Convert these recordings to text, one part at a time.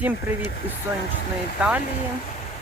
Всім привіт із сонячної Італії.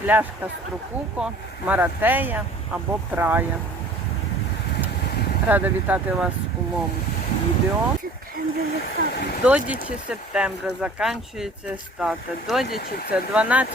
Пляшка Струкуко, Маратея або Прая. Рада вітати вас у моєму відео. Додячи септембра закінчується естата. Додячи це 12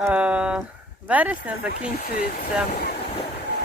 е, вересня закінчується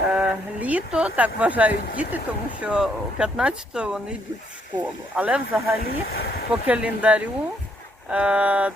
е, літо, так вважають діти, тому що 15-го вони йдуть в школу. Але взагалі по календарю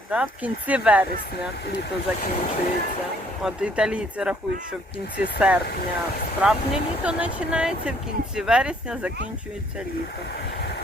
да, в кінці вересня літо закінчується. От італійці рахують, що в кінці серпня справжнє літо починається, в кінці вересня закінчується літо.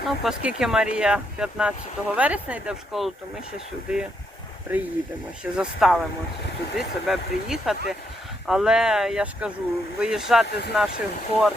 Ну, оскільки Марія 15 вересня йде в школу, то ми ще сюди приїдемо, ще заставимо сюди себе приїхати. Але я ж кажу, виїжджати з наших гор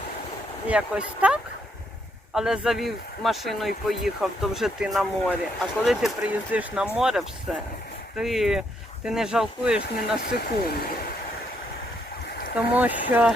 якось так, але завів машину і поїхав, то вже ти на морі. А коли ти приїздиш на море, все, ти, ти не жалкуєш ні на секунду. Тому що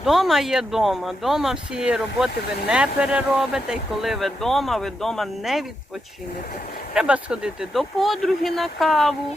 вдома є вдома. Дома всієї роботи ви не переробите, і коли ви вдома, ви вдома не відпочинете. Треба сходити до подруги на каву,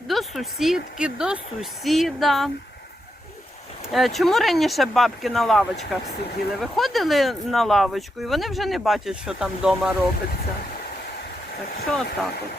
до сусідки, до сусіда. Е, Чому раніше бабки на лавочках сиділи? Виходили на лавочку і вони вже не бачать, що там вдома робиться. Так що отак от.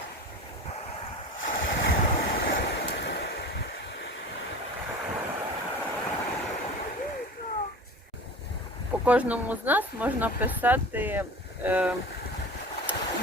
По кожному з нас можна писати е,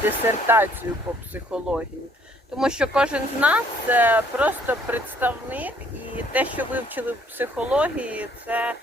дисертацію по психології. Тому що кожен з нас це просто представник, і те, що вивчили в психології, це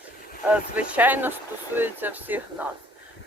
е, звичайно стосується всіх нас.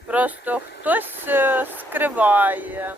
Просто хтось е, скриває,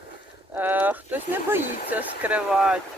е, хтось не боїться скривати,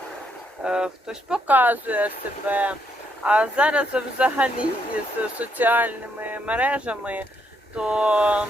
хтось показує себе. А зараз взагалі з соціальними мережами, то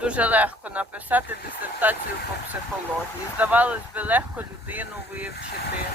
дуже легко написати дисертацію по психології. Здавалось би, легко людину вивчити.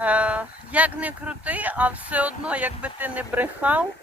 Е, як не крути, а все одно, якби ти не брехав,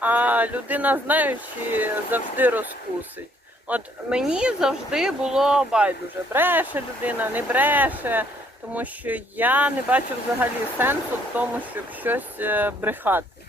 а людина, знаючи, завжди розкусить. От мені завжди було байдуже, бреше людина, не бреше, тому що я не бачу взагалі сенсу в тому, щоб щось е, брехати.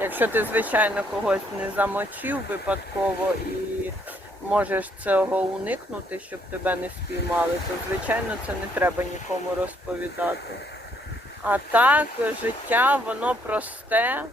Якщо ти, звичайно, когось не замочив випадково і можеш цього уникнути, щоб тебе не спіймали, то звичайно це не треба нікому розповідати. А так, життя, воно просте,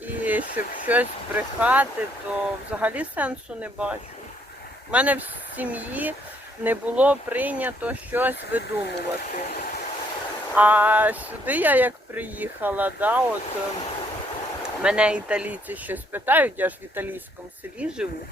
і щоб щось брехати, то взагалі сенсу не бачу. У мене в сім'ї не було прийнято щось видумувати. А сюди я як приїхала, да, от е, мене італійці щось питають, я ж в італійському селі живу,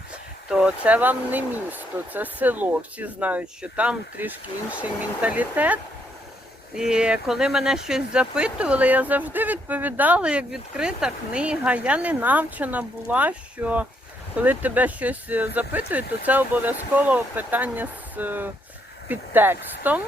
то це вам не місто, це село. Всі знають, що там трішки інший менталітет. І коли мене щось запитували, я завжди відповідала як відкрита книга. Я не навчена була, що коли тебе щось е, запитують, то це обов'язково питання з е, підтекстом.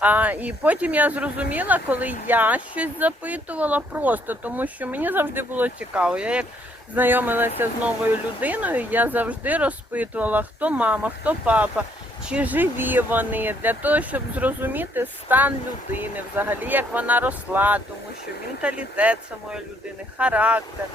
А, і потім я зрозуміла, коли я щось запитувала просто, тому що мені завжди було цікаво. Я як знайомилася з новою людиною, я завжди розпитувала, хто мама, хто папа, чи живі вони, для того, щоб зрозуміти стан людини, взагалі як вона росла, тому що менталітет самої людини, характер,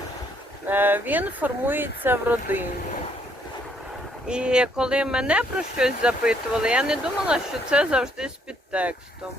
е, він формується в родині. І коли мене про щось запитували, я не думала, що це завжди з підтекстом.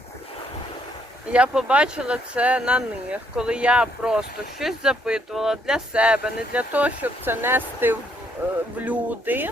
Я побачила це на них, коли я просто щось запитувала для себе, не для того, щоб це нести в, е, в люди.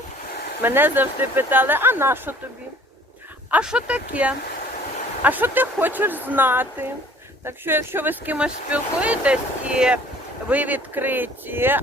Мене завжди питали, а на що тобі? А що таке? А що ти хочеш знати? Так що, якщо ви з кимось спілкуєтесь і ви відкриті,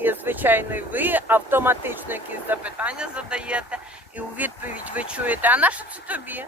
і, звичайно, і ви автоматично якісь запитання задаєте, і у відповідь ви чуєте, а на що це тобі?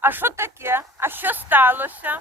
А що таке? А що сталося?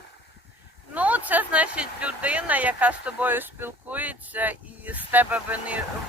Ну, це значить людина, яка з тобою спілкується і з тебе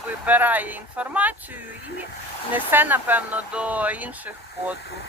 вибирає інформацію і несе, напевно, до інших подруг.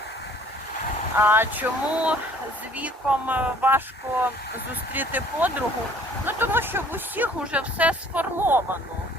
А чому з віком е, важко зустріти подругу? Ну тому що в усіх уже все сформовано.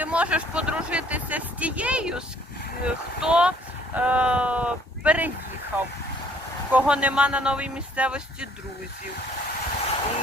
Ти можеш подружитися з тією, е, хто е, пере кого нема на новій місцевості друзів.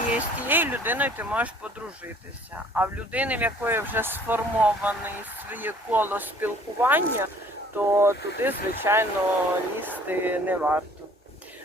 І з тією людиною ти можеш подружитися. А в людини, в якої вже сформоване своє коло спілкування, то туди, звичайно, лізти не варто.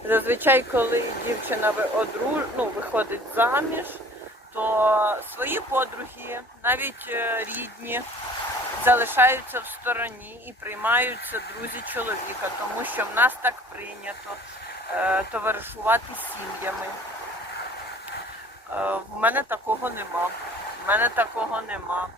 Зазвичай, коли дівчина одру... ну, виходить заміж, то свої подруги, навіть е, рідні, залишаються в стороні і приймаються друзі чоловіка, тому що в нас так прийнято е, товаришувати сім'ями. Е, В мене такого нема. В мене такого нема.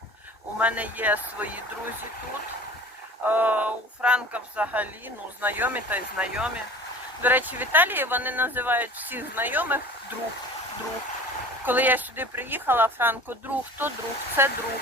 У мене є свої друзі тут. У Франка взагалі, ну, знайомі та й знайомі. До речі, в Італії вони називають всіх знайомих друг, друг. Коли я сюди приїхала, Франко, друг, хто друг? Це друг.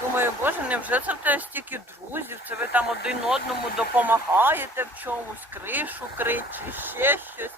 Думаю, боже, невже це в тебе стільки друзів? Це ви там один одному допомагаєте в чомусь, кришу крить чи ще щось.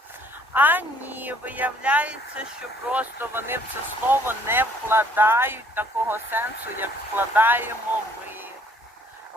А ні, виявляється, що просто вони в це слово не вкладають такого сенсу, як вкладаємо ми.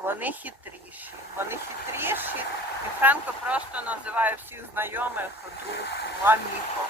Вони хитріші. Вони хитріші. І Франко просто називає всіх знайомих друг, аміко.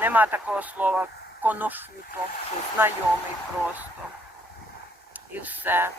Нема такого слова коношуто, знайомий просто. І все.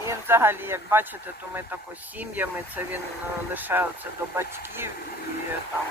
І взагалі, як бачите, то ми тако сім'ями, це він е, оце до батьків і там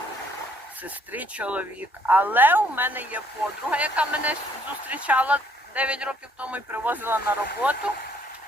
сестри чоловік. Але у мене є подруга, яка мене зустрічала 9 років тому і привозила на роботу.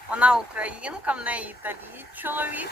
Вона українка, в неї італієць чоловік.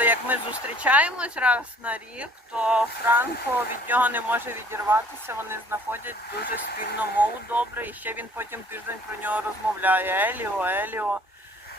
То як ми зустрічаємось раз на рік, то Франко від нього не може відірватися. Вони знаходять дуже спільну мову добре, і ще він потім тиждень про нього розмовляє. Еліо, Еліо.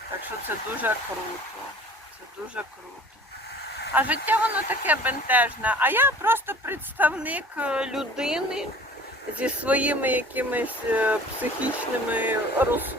Так що це дуже круто. Це дуже круто. А життя воно таке бентежне. А я просто представник е, людини зі своїми якимись е, психічними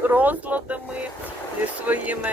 розладами, зі своїми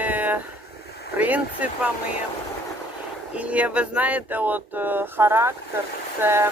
принципами. І ви знаєте, от е, характер це,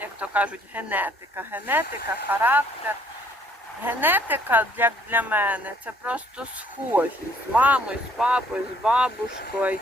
як то кажуть, генетика. Генетика, характер. Генетика як для мене це просто схожість з мамою, з папою, з бабушкою.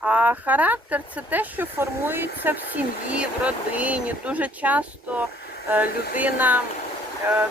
А характер це те, що формується в сім'ї, в родині. Дуже часто е, людина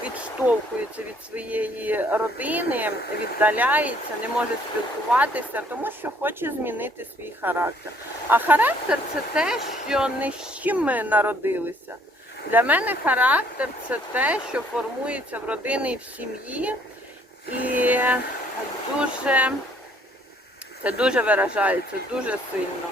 відштовхується від своєї родини, віддаляється, не може спілкуватися, тому що хоче змінити свій характер. А характер це те, що не з чим ми народилися. Для мене характер це те, що формується в родині і в сім'ї, і дуже це дуже виражається, дуже сильно.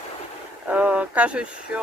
Е, кажуть, що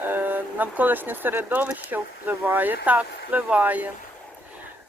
е, навколишнє середовище впливає, так, впливає.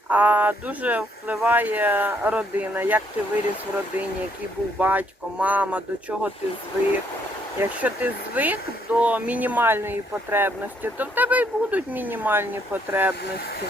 А дуже впливає родина, як ти виріс в родині, який був батько, мама, до чого ти звик. Якщо ти звик до мінімальної потребності, то в тебе і будуть мінімальні потребності.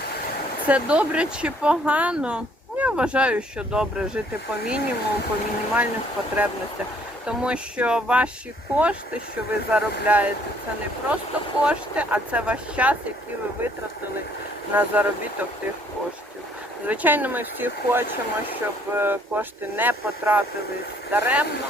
Це добре чи погано? Я вважаю, що добре жити по мінімуму, по мінімальних потребностях. Тому що ваші кошти, що ви заробляєте, це не просто кошти, а це ваш час, який ви витратили на заробіток тих коштів. Звичайно, ми всі хочемо, щоб е, кошти не потратились даремно,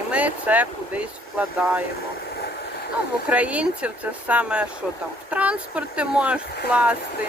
і ми це кудись вкладаємо. Ну, в українців це саме, що там в транспорт ти можеш вкласти,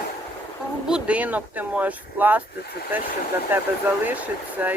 в будинок ти можеш вкласти, це те, що для тебе залишиться.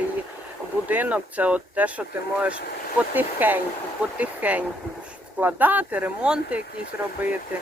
Будинок це от те, що ти можеш потихеньку, потихеньку вкладати, ремонти якісь робити.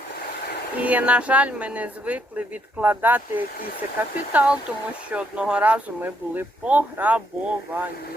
І, на жаль, ми не звикли відкладати якийсь капітал, тому що одного разу ми були пограбовані.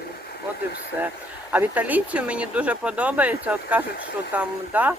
От і все. А в італійців мені дуже подобається, от кажуть, що там да,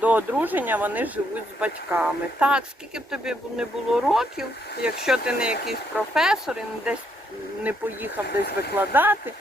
до одруження вони живуть з батьками. Так, скільки б тобі не було років, якщо ти не якийсь професор і не десь не поїхав десь викладати,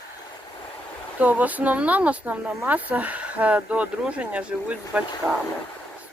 то в основному основна маса е, до одруження живуть з батьками.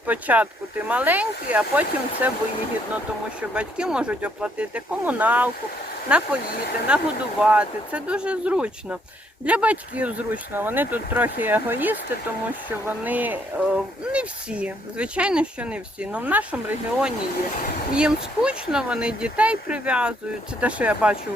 Спочатку ти маленький, а потім це вигідно, тому що батьки можуть оплатити комуналку, напоїти, нагодувати. Це дуже зручно. Для батьків зручно. Вони тут трохи егоїсти, тому що вони е, не всі, звичайно, що не всі. але в нашому регіоні є. Їм скучно, вони дітей прив'язують. Це те, що я бачу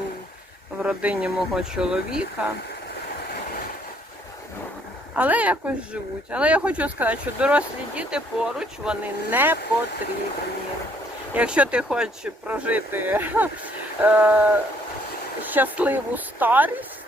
в родині мого чоловіка. але якось живуть. Але я хочу сказати, що дорослі діти поруч вони не потрібні. Якщо ти хочеш прожити е, щасливу старість,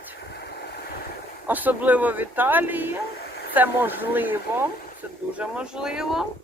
особливо в Італії, це можливо, це дуже можливо,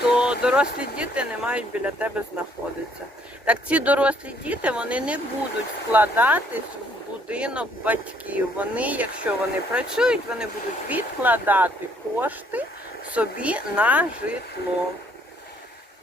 то дорослі діти не мають біля тебе знаходитися. Так ці дорослі діти вони не будуть вкладатись в будинок батьків. Вони, якщо вони працюють, вони будуть відкладати кошти собі на житло.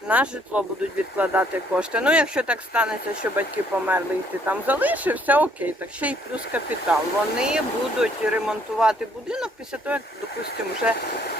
На житло будуть відкладати кошти. Ну, якщо так станеться, що батьки померли і ти там залишився, окей, так ще й плюс капітал. Вони будуть ремонтувати будинок після того, як, допустимо, вже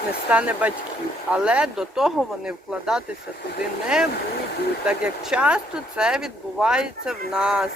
не стане батьків. Але до того вони вкладатися туди не будуть, так як часто це відбувається в нас.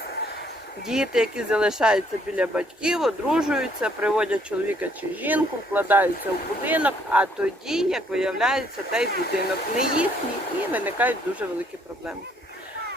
Діти, які залишаються біля батьків, одружуються, приводять чоловіка чи жінку, вкладаються в будинок, а тоді, як виявляється, той будинок не їхній і виникають дуже великі проблеми.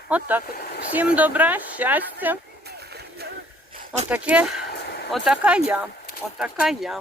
От так от. Всім добра, щастя. Отаке, отака я. Отака я.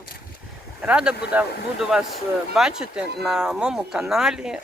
Рада буду, буду вас е, бачити на моєму каналі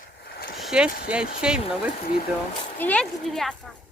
ще, ще, ще й в нових відео. Привет, ребята!